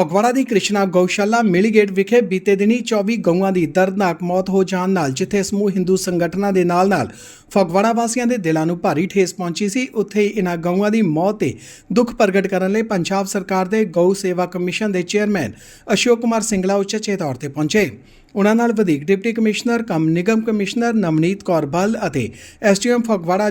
ਫਗਵਾੜਾ ਦੀ ਕ੍ਰਿਸ਼ਨਾ ਗਊਸ਼ਾਲਾ ਮਿਲੀਗੇਟ ਵਿਖੇ ਬੀਤੇ ਦਿਨੀ 24 ਗਊਆਂ ਦੀ ਦਰਦਨਾਕ ਮੌਤ ਹੋ ਜਾਣ ਨਾਲ, ਜਿੱਥੇ ਸਮੂਹ ਹਿੰਦੂ ਸੰਗਠਨਾਂ ਦੇ ਨਾਲ-ਨਾਲ ਫਗਵਾੜਾ ਵਾਸੀਆਂ ਦੇ ਦਿਲਾਂ ਨੂੰ ਭਾਰੀ ਠੇਸ ਪਹੁੰਚੀ ਸੀ, ਉੱਥੇ ਹੀ ਇਨ੍ਹਾਂ ਗਊਆਂ ਦੀ ਮੌਤ ਤੇ ਦੁੱਖ ਪ੍ਰਗਟ ਕਰਨ ਲਈ ਪੰਜਾਬ ਸਰਕਾਰ ਦੇ ਗਊ ਸੇਵਾ ਕਮਿਸ਼ਨ ਦੇ ਚੇਅਰਮੈਨ ਅਸ਼ੋਕ ਕੁਮਾਰ ਸਿੰਗਲਾ ਉਚੇਚੇ ਤੌਰ ਤੇ ਪਹੁੰਚੇ। ਉਨ੍ਹਾਂ ਨਾਲ ਵਧੀਕ ਡਿਪਟੀ ਕਮਿਸ਼ਨਰ, ਕਮ ਨਿਗਮ ਕਮਿਸ਼ਨਰ ਨਮਨੀਤ ਕੌਰ ਬਲ ਅਤੇ ਐਸਟੀਐਮ ਫਗਵਾੜਾ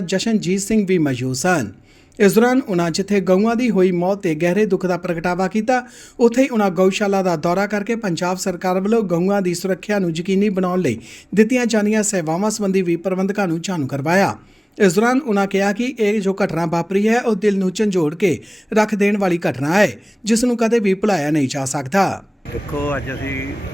ਜਸ਼ਨਜੀਤ ਸਿੰਘ ਵੀ ਮੌਜੂਦ ਸਨ। ਇਸ ਦੌਰਾਨ ਉਨ੍ਹਾਂ ਜਿੱਥੇ ਗਊਆਂ ਦੀ ਹੋਈ ਮੌਤ ਤੇ ਗਹਿਰੇ ਦੁੱਖ ਦਾ ਪ੍ਰਗਟਾਵਾ ਕੀਤਾ, ਉੱਥੇ ਹੀ ਉਨ੍ਹਾਂ ਗਊਸ਼ਾਲਾ ਦਾ ਦੌਰਾ ਕਰਕੇ ਪੰਜਾਬ ਸਰਕਾਰ ਵੱਲੋਂ ਗਊਆਂ ਦੀ ਸੁਰੱਖਿਆ ਨੂੰ ਯਕੀਨੀ ਬਣਾਉਣ ਲਈ ਦਿੱਤੀਆਂ ਜਾਂਦੀਆਂ ਸੇਵਾਵਾਂ ਸੰਬੰਧੀ ਵੀ ਪ੍ਰਬੰਧਕਾਂ ਨੂੰ ਜਾਣੂ ਕਰਵਾਇਆ। ਇਸ ਦੌਰਾਨ ਉਨ੍ਹਾਂ ਕਿਹਾ ਕਿ ਇਹ ਜੋ ਘਟਨਾ ਵਾਪਰੀ ਹੈ, ਉਹ ਦਿਲ ਨੂੰ ਝੰਜੋੜ ਕੇ ਰੱਖ ਦੇਣ ਵਾਲੀ ਘਟਨਾ ਹੈ, ਜਿਸ ਨੂੰ ਕਦੇ ਵੀ ਭੁਲਾਇਆ ਨਹੀਂ ਜਾ ਸਕਦਾ। ਦੇਖੋ, ਅੱਜ ਅਸੀਂ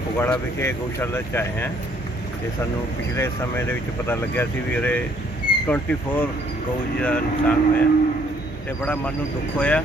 ਫਗਵਾੜਾ ਵਿਖੇ ਗਊਸ਼ਾਲਾ 'ਚ ਆਏ ਹਾਂ। ਤੇ ਸਾਨੂੰ ਪਿਛਲੇ ਸਮੇਂ ਦੇ ਵਿੱਚ ਪਤਾ ਲੱਗਿਆ ਸੀ ਵੀ ਉਰੇ 24 ਗਊ ਜੀ ਦਾ ਨੁਕਸਾਨ ਹੋਇਆ। ਤੇ ਬੜਾ ਮਨ ਨੂੰ ਦੁੱਖ ਹੋਇਆ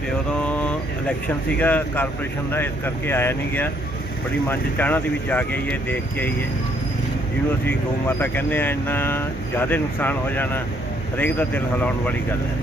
ਤੇ ਉਦੋਂ ਇਲੈਕਸ਼ਨ ਸੀਗਾ ਕਾਰਪੋਰੇਸ਼ਨ ਦਾ, ਇਸ ਕਰਕੇ ਆਇਆ ਨਹੀਂ ਗਿਆ। ਬੜੀ ਮਨ 'ਚ ਚਾਹਣਾ ਸੀ ਵੀ ਜਾ ਕੇ ਆਈਏ, ਦੇਖ ਕੇ ਆਈਏ। ਜਿਹਨੂੰ ਅਸੀਂ ਗਊ ਮਾਤਾ ਕਹਿੰਦੇ ਆ, ਇੰਨਾ ਜ਼ਿਆਦਾ ਨੁਕਸਾਨ ਹੋ ਜਾਣਾ, ਹਰੇਕ ਦਾ ਦਿਲ ਹਿਲਾਉਣ ਵਾਲੀ ਗੱਲ ਹੈ।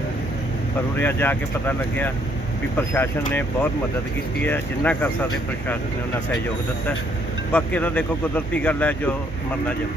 ਪਰ ਉਰੇ ਅੱਜ ਆ ਕੇ ਪਤਾ ਲੱਗਿਆ ਵੀ ਪ੍ਰਸ਼ਾਸਨ ਨੇ ਬਹੁਤ ਮਦਦ ਕੀਤੀ ਹੈ। ਜਿੰਨਾ ਕਰ ਸਕਦੇ ਪ੍ਰਸ਼ਾਸਨ ਨੇ ਉਹਨਾਂ ਸਹਿਯੋਗ ਦਿੱਤਾ ਬਾਕੀ ਤਾਂ ਦੇਖੋ ਕੁਦਰਤੀ ਗੱਲ ਹੈ ਜੋ ਮਰਨਾ ਜੋ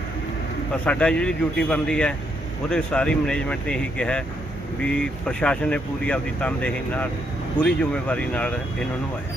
ਪਰ ਸਾਡਾ ਜਿਹੜੀ ਡਿਊਟੀ ਬਣਦੀ ਹੈ, ਉਹਦੇ ਸਾਰੀ ਮੈਨੇਜਮੈਂਟ ਨੇ ਇਹੀ ਕਿਹਾ ਵੀ ਪ੍ਰਸ਼ਾਸਨ ਨੇ ਪੂਰੀ ਆਪਦੀ ਤਨਦੇਹੀ ਨਾਲ, ਪੂਰੀ ਜ਼ਿੰਮੇਵਾਰੀ ਨਾਲ ਇਹਨੂੰ ਨਿਭਾਇਆ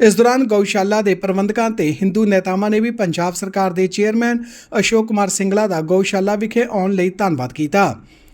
ਇਸ ਦੌਰਾਨ ਗਊਸ਼ਾਲਾ ਦੇ ਪ੍ਰਬੰਧਕਾਂ ਤੇ ਹਿੰਦੂ ਨੇਤਾਵਾਂ ਨੇ ਵੀ ਪੰਜਾਬ ਸਰਕਾਰ ਦੇ ਚੇਅਰਮੈਨ ਅਸ਼ੋਕ ਕੁਮਾਰ ਸਿੰਗਲਾ ਦਾ ਗਊਸ਼ਾਲਾ ਵਿਖੇ ਆਉਣ ਲਈ ਧੰਨਵਾਦ ਕੀਤਾ।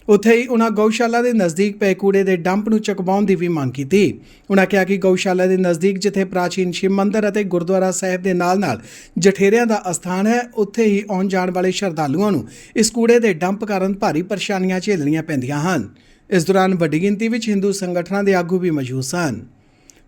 ਉੱਥੇ ਹੀ ਉਹਨਾਂ ਗਊਸ਼ਾਲਾ ਦੇ ਨਜ਼ਦੀਕ ਪਏ ਕੂੜੇ ਦੇ ਡੰਪ ਨੂੰ ਚੁਕਵਾਉਣ ਦੀ ਵੀ ਮੰਗ ਕੀਤੀ। ਉਹਨਾਂ ਕਿਹਾ ਕਿ ਗਊਸ਼ਾਲਾ ਦੇ ਨਜ਼ਦੀਕ ਜਿੱਥੇ ਪ੍ਰਾਚੀਨ ਸ਼ਿਵ ਮੰਦਿਰ ਅਤੇ ਗੁਰਦੁਆਰਾ ਸਾਹਿਬ ਦੇ ਨਾਲ-ਨਾਲ ਜਠੇਰਿਆਂ ਦਾ ਅਸਥਾਨ ਹੈ ਉੱਥੇ ਹੀ ਆਉਣ ਜਾਣ ਵਾਲੇ ਸ਼ਰਧਾਲੂਆਂ ਨੂੰ ਇਸ ਕੂੜੇ ਦੇ ਡੰਪ ਕਾਰਨ ਭਾਰੀ ਪਰੇਸ਼ਾਨੀਆਂ ਝੇਲਣੀਆਂ ਪੈਂਦੀਆਂ ਹਨ। ਇਸ ਦੌਰਾਨ ਵੱਡੀ ਗਿਣਤੀ ਵਿੱਚ ਹਿੰਦੂ ਸੰਗਠਨਾਂ ਦੇ ਆਗੂ ਵੀ ਮੌਜੂਦ ਸਨ।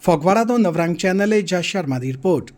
ਫਗਵਾੜਾ ਤੋਂ ਨਵਰੰਗ ਚੈਨਲ ਲਈ ਜਸ ਸ਼ਰਮਾ ਦੀ ਰਿਪੋਰਟ।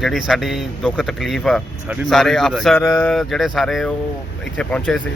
ਜਿਹੜੀ ਸਾਡੀ ਦੁੱਖ ਤਕਲੀਫ ਆ ਸਾਡੀ ਸਾਰੇ। ਅਫਸਰ ਜਿਹੜੇ ਸਾਰੇ ਉਹ ਇੱਥੇ ਪਹੁੰਚੇ ਸੀ।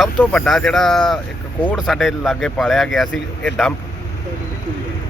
ਸਭ ਤੋਂ ਵੱਡਾ ਜਿਹੜਾ ਇੱਕ ਕੋਡ ਸਾਡੇ ਲਾਗੇ ਪਾਲਿਆ ਗਿਆ ਸੀ ਇਹ ਡੰਪ।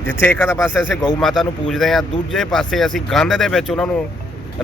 ਜਿੱਥੇ ਇੱਕ ਦਾ ਪਾਸੇ ਅਸੀਂ ਗਊ ਮਾਤਾ ਨੂੰ ਪੂਜਦੇ ਆ ਦੂਜੇ ਪਾਸੇ ਅਸੀਂ ਗੰਦ ਦੇ ਵਿੱਚ ਉਹਨਾਂ ਨੂੰ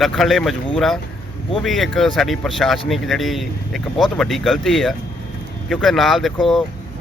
ਰੱਖਣ ਲਈ ਮਜਬੂਰ ਆ ਉਹ ਵੀ ਇੱਕ ਸਾਡੀ ਪ੍ਰਸ਼ਾਸਨਿਕ ਜਿਹੜੀ ਇੱਕ ਬਹੁਤ ਵੱਡੀ ਗਲਤੀ ਆ ਕਿਉਂਕਿ ਨਾਲ ਦੇਖੋ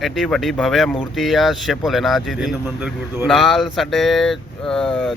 ਐਡੀ ਵੱਡੀ ਭਵਿਆ ਮੂਰਤੀ ਆ ਸ਼ਿਵ ਭੋਲੇਨਾਥ ਜੀ ਦੀ। ਮੰਦਿਰ ਗੁਰਦੁਆਰਾ। ਨਾਲ ਸਾਡੇ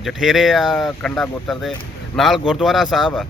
ਜਠੇਰੇ ਆ ਕੰਡਾ ਗੋਤਰ ਦੇ ਨਾਲ ਗੁਰਦੁਆਰਾ ਸਾਹਿਬ ਆ।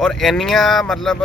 ਔਰ ਇੰਨੀਆਂ ਮਤਲਬ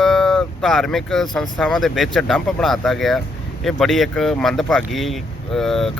ਧਾਰਮਿਕ ਸੰਸਥਾਵਾਂ ਦੇ ਵਿੱਚ ਡੰਪ ਬਣਾਤਾ ਗਿਆ। ਇਹ ਬੜੀ ਇੱਕ ਮੰਦਭਾਗੀ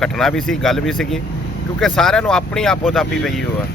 ਘਟਨਾ ਵੀ ਸੀ ਗੱਲ ਵੀ ਸੀਗੀ। ਕਿਉਂਕਿ ਸਾਰਿਆਂ ਨੂੰ ਆਪਣੀ ਆਪੋ ਦਾਪੀ ਪਈ ਹੋ ਆ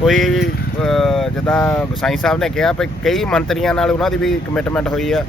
ਕੋਈ ਅ, ਜਿੱਦਾਂ ਗੁਸਾਈ ਸਾਹਿਬ ਨੇ ਕਿਹਾ ਵੀ ਕਈ ਮੰਤਰੀਆਂ ਨਾਲ ਉਹਨਾਂ ਦੀ ਵੀ ਕਮਿਟਮੈਂਟ ਹੋਈ ਆ।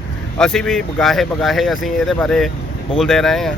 ਅਸੀਂ ਵੀ ਬਗਾਹੇ ਬਗਾਹੇ ਅਸੀਂ ਇਹਦੇ ਬਾਰੇ ਬੋਲਦੇ ਰਹੇ ਆ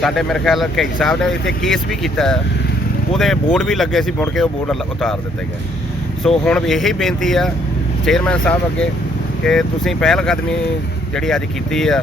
ਸਾਡੇ ਮੇਰੇ ਖਿਆਲ ਕਈ ਸਾਹਿਬ ਨੇ ਇੱਥੇ ਕੇਸ ਵੀ ਕੀਤਾ ਹੈ। ਉਹਦੇ ਬੋਰਡ ਵੀ ਲੱਗੇ ਸੀ ਮੁੜ ਕੇ ਉਹ ਬੋਰਡ ਉਤਾਰ ਦਿੱਤੇ ਗਏ। ਸੋ ਹੁਣ ਇਹੀ ਬੇਨਤੀ ਆ ਚੇਅਰਮੈਨ ਸਾਹਿਬ ਅੱਗੇ ਕਿ ਤੁਸੀਂ ਪਹਿਲ ਕਦਮੀ ਜਿਹੜੀ ਅੱਜ ਕੀਤੀ ਆ,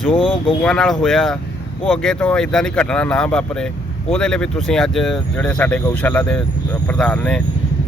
ਜੋ ਗਊਆਂ ਨਾਲ ਹੋਇਆ, ਉਹ ਅੱਗੇ ਤੋਂ ਇਦਾਂ ਦੀ ਘਟਨਾ ਨਾ ਵਾਪਰੇ। ਉਹਦੇ ਲਈ ਵੀ ਤੁਸੀਂ ਅੱਜ ਜਿਹੜੇ ਸਾਡੇ ਗਊਸ਼ਾਲਾ ਦੇ ਪ੍ਰਧਾਨ ਨੇ,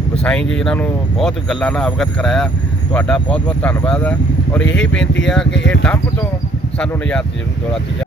ਗੁਸਾਈ ਜੀ, ਇਹਨਾਂ ਨੂੰ ਬਹੁਤ ਗੱਲਾਂ ਨਾਲ ਅਵਗਤ ਕਰਾਇਆ। ਤੁਹਾਡਾ ਬਹੁਤ ਬਹੁਤ ਧੰਨਵਾਦ ਆ। ਔਰ ਇਹੀ ਬੇਨਤੀ ਆ ਕਿ ਇਹ ਡੰਪ ਤੋਂ ਸਾਨੂੰ ਨਿਜਾਤ ਜ਼ਰੂਰ ਦਿਲਾਤੀ ਜਾ